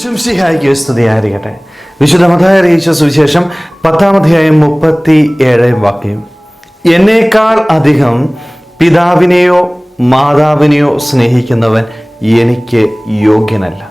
ഈശംഷിഹായിക്ക് സ്തുതിയായിരിക്കട്ടെ. വിശുദ്ധ മതായ അറിയിച്ച സുവിശേഷം പത്താം അധ്യായം മുപ്പത്തി ഏഴ് വാക്യം. എന്നേക്കാൾ അധികം പിതാവിനെയോ മാതാവിനെയോ സ്നേഹിക്കുന്നവൻ എനിക്ക് യോഗ്യനല്ല.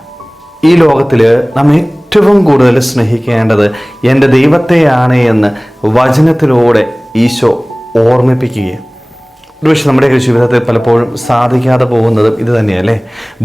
ഈ ലോകത്തിൽ നാം ഏറ്റവും കൂടുതൽ സ്നേഹിക്കേണ്ടത് എന്റെ ദൈവത്തെയാണ് എന്ന് വചനത്തിലൂടെ ഈശോ ഓർമ്മിപ്പിക്കുകയും ഒരുപക്ഷെ നമ്മുടെ ജീവിതത്തിൽ പലപ്പോഴും സാധിക്കാതെ പോകുന്നതും ഇത് തന്നെയല്ലേ?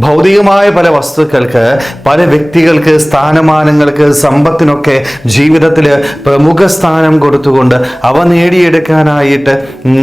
ഭൗതികമായ പല വസ്തുക്കൾക്ക് പല വ്യക്തികൾക്ക് സ്ഥാനമാനങ്ങൾക്ക് സമ്പത്തിനൊക്കെ ജീവിതത്തിൽ പ്രമുഖ സ്ഥാനം കൊടുത്തുകൊണ്ട് അവ നേടിയെടുക്കാനായിട്ട്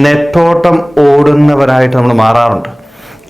നെട്ടോട്ടം ഓടുന്നവരായിട്ട് നമ്മൾ മാറാറുണ്ട്.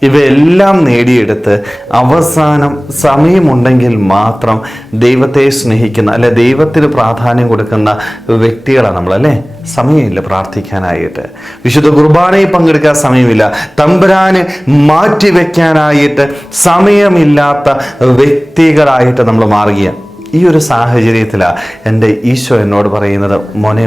ഇവയെല്ലാം നേടിയെടുത്ത് അവസാനം സമയമുണ്ടെങ്കിൽ മാത്രം ദൈവത്തെ സ്നേഹിക്കുന്ന അല്ലെ ദൈവത്തിന് പ്രാധാന്യം കൊടുക്കുന്ന വ്യക്തികളാണ് നമ്മൾ അല്ലേ? സമയമില്ല പ്രാർത്ഥിക്കാനായിട്ട്. വിശുദ്ധ കുർബാനയിൽ പങ്കെടുക്കാൻ സമയമില്ല. തമ്പുരാന് മാറ്റിവെക്കാനായിട്ട് സമയമില്ലാത്ത വ്യക്തികളായിട്ട് നമ്മൾ മാറുകയാണ്. ഈ ഒരു സാഹചര്യത്തിലാണ് എന്റെ ഈശോ എന്നോട് പറയുന്നത് മോനെ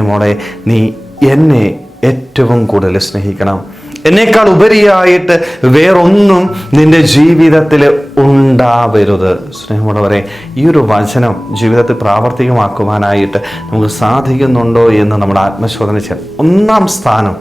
മോളെ നീ എന്നെ ഏറ്റവും കൂടുതൽ സ്നേഹിക്കണം. എന്നേക്കാൾ ഉപരിയായിട്ട് വേറൊന്നും നിന്റെ ജീവിതത്തിൽ ഉണ്ടാവരുത്. സ്നേഹമുള്ളവരെ ഈ ഒരു വചനം ജീവിതത്തിൽ പ്രാവർത്തികമാക്കുവാനായിട്ട് നമുക്ക് സാധിക്കുന്നുണ്ടോ എന്ന് നമ്മൾ ആത്മശോധന ചെയ്യാം ഒന്നാം സ്ഥാനം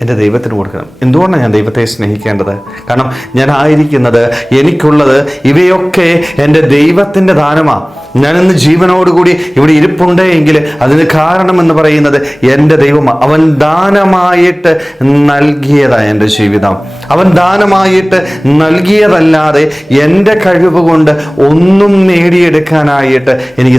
എന്റെ ദൈവത്തിന് കൊടുക്കണം. എന്തുകൊണ്ടാണ് ഞാൻ ദൈവത്തെ സ്നേഹിക്കേണ്ടത്? കാരണം ഞാൻ ആയിരിക്കുന്നത് എനിക്കുള്ളത് ഇവയൊക്കെ എന്റെ ദൈവത്തിന്റെ ദാനമാണ് ഞാനിന്ന് ജീവനോടുകൂടി ഇവിടെ ഇരിപ്പുണ്ട് എങ്കിൽ അതിന് കാരണം എന്ന് പറയുന്നത് എന്റെ ദൈവം അവൻ ദാനമായിട്ട് നൽകിയതാണ് എന്റെ ജീവിതം. അവൻ ദാനമായിട്ട് നൽകിയതല്ലാതെ എന്റെ കഴിവ് കൊണ്ട് ഒന്നും നേടിയെടുക്കാനായിട്ട് എനിക്ക്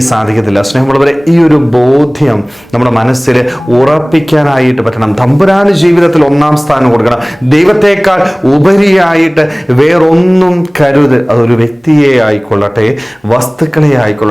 സാധിക്കത്തില്ല. സ്നേഹമുള്ളവരെ ഈ ഒരു ബോധ്യം നമ്മുടെ മനസ്സിൽ ഉറപ്പിക്കാനായിട്ട് പറ്റണം. തമ്പുരാന് ജീവിതത്തിൽ ഒന്നാം സ്ഥാനം കൊടുക്കണം. ദൈവത്തെക്കാൾ ഉപരിയായിട്ട് വേറൊന്നും കരുത്. അതൊരു വ്യക്തിയെ ആയിക്കൊള്ളട്ടെ വസ്തുക്കളെ ആയിക്കൊള്ളട്ടെ.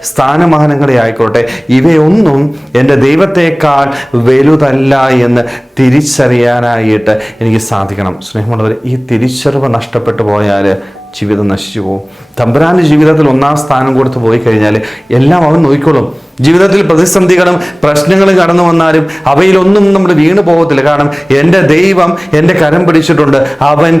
സ്ഥാനമാനങ്ങളെ ആയിക്കൊള്ളട്ടെ ഇവയൊന്നും എന്റെ ദൈവത്തെക്കാൾ വലുതല്ല എന്ന് തിരിച്ചറിയാനായിട്ട് എനിക്ക് സാധിക്കണം. സ്നേഹമുള്ളവർ ഈ തിരിച്ചറിവ് നഷ്ടപ്പെട്ടു പോയാൽ ജീവിതം നശിച്ചു പോകും. തമ്പുരാന്റെ ജീവിതത്തിൽ ഒന്നാം സ്ഥാനം കൊടുത്ത് പോയി കഴിഞ്ഞാൽ എല്ലാം അവൻ നോക്കിക്കോളും. ജീവിതത്തിൽ പ്രതിസന്ധികളും പ്രശ്നങ്ങളും കടന്നു വന്നാലും അവയിലൊന്നും നമ്മൾ വീണു പോകത്തില്ല. കാരണം എന്റെ ദൈവം എന്റെ കരം പിടിച്ചിട്ടുണ്ട്. അവൻ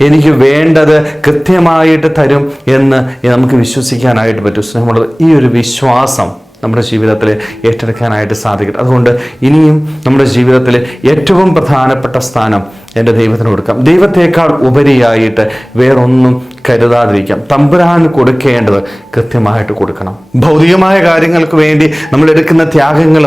എനിക്ക് വേണ്ടത് കൃത്യമായിട്ട് തരും എന്ന് നമുക്ക് വിശ്വസിക്കാനായിട്ട് പറ്റും. സ്നേഹമുള്ളത് ഈ ഒരു വിശ്വാസം നമ്മുടെ ജീവിതത്തിൽ ഏറ്റെടുക്കാനായിട്ട് സാധിക്കട്ടെ. അതുകൊണ്ട് ഇനിയും നമ്മുടെ ജീവിതത്തിൽ ഏറ്റവും പ്രധാനപ്പെട്ട സ്ഥാനം എന്റെ ദൈവത്തിന് കൊടുക്കാം. ദൈവത്തേക്കാൾ ഉപരിയായിട്ട് വേറൊന്നും കരുതാതിരിക്കാം. തമ്പുരാൻ കൊടുക്കേണ്ടത് കൃത്യമായിട്ട് കൊടുക്കണം. ഭൗതികമായ കാര്യങ്ങൾക്ക് വേണ്ടി നമ്മൾ എടുക്കുന്ന ത്യാഗങ്ങൾ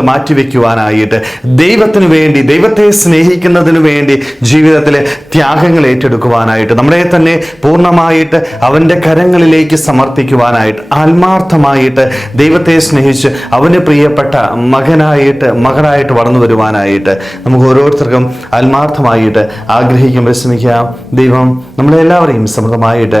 മാറ്റിവെക്കുവാനായിട്ട് ദൈവത്തിന് വേണ്ടി ദൈവത്തെ സ്നേഹിക്കുന്നതിന് വേണ്ടി ജീവിതത്തിലെ ത്യാഗങ്ങൾ ഏറ്റെടുക്കുവാനായിട്ട് നമ്മളെ തന്നെ പൂർണമായിട്ട് അവന്റെ കരങ്ങളിലേക്ക് സമർപ്പിക്കുവാനായിട്ട് ആത്മാർത്ഥമായിട്ട് ദൈവത്തെ സ്നേഹിച്ച് അവന് പ്രിയപ്പെട്ട മകനായിട്ട് മകളായിട്ട് വളർന്നു വരുവാനായിട്ട് നമുക്ക് ഓരോരുത്തർക്കും ആത്മാർത്ഥമായിട്ട് ആഗ്രഹിക്കാൻ പരിശ്രമിക്കാം ദൈവം നമ്മളെല്ലാവരെയും സമൃദ്ധമായിട്ട്